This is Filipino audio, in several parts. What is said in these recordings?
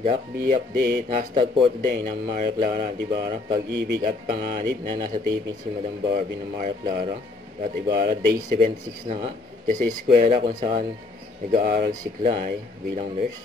Jack B update, hashtag for today ng Mario Clara Ibarra, pag-ibig at panganib na nasa taping si Madam Barbie ng Mario Clara at Ibarra, day 76 na nga, dyan sa eskwela kung saan nag-aaral si Clay bilang nurse.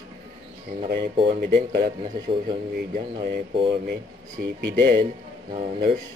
And naka-uniforme din, kalat na sa social media, naka-uniforme si Fidel na nurse.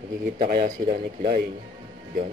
Nakikita kaya sila ni Clay dyan.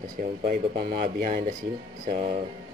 Tapos yung pa, iba pang mga behind the scene sa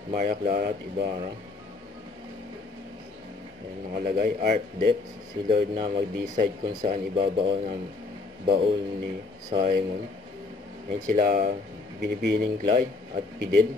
Maria Clara at Ibarra. Ayan, nakalagay, art depth. Si Lord na mag-decide kung saan ibabaon ang baon ni Simon. Ayan sila binibining Clay at Fidel.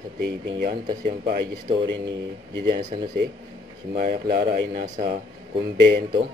Sa taping yan. Tapos yung pa IG story ni Gideon San Jose. Si Maria Clara ay nasa kumbento.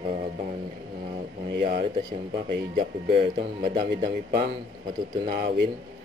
Uh, bang uh, mangyayari. Tapos yung pa kay Jack Roberto. Madami-dami pang matutunawin.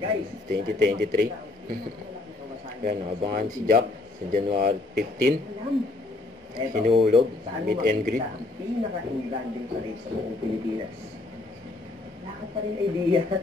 Guys, 2023. Yan, abangan si Jack sa January 15. Eto, Sinulog, saan mo meet and greet. ang pinaka-inganding race sa buong Pilipinas? Wala pa rin idea.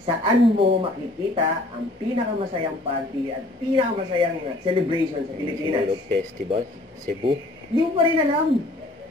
Saan mo makikita ang pinakamasayang party at pinakamasayang celebration sa Pilipinas? Sinulog Festival, Cebu. Hindi mo pa rin alam.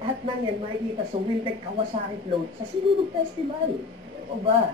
Lahat ng yan makikita sa Wintec Kawasaki Float sa Sinulog Festival. O ba?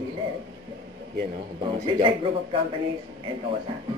Sila. Yan o, abangan si Jack. Group of Companies and Kawasaki.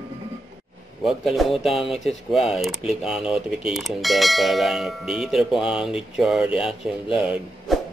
Huwag kalimutan mag-subscribe. Click ang notification bell para update. Ito po ang Richard Reaction Vlog.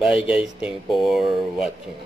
Bye guys, thank for watching.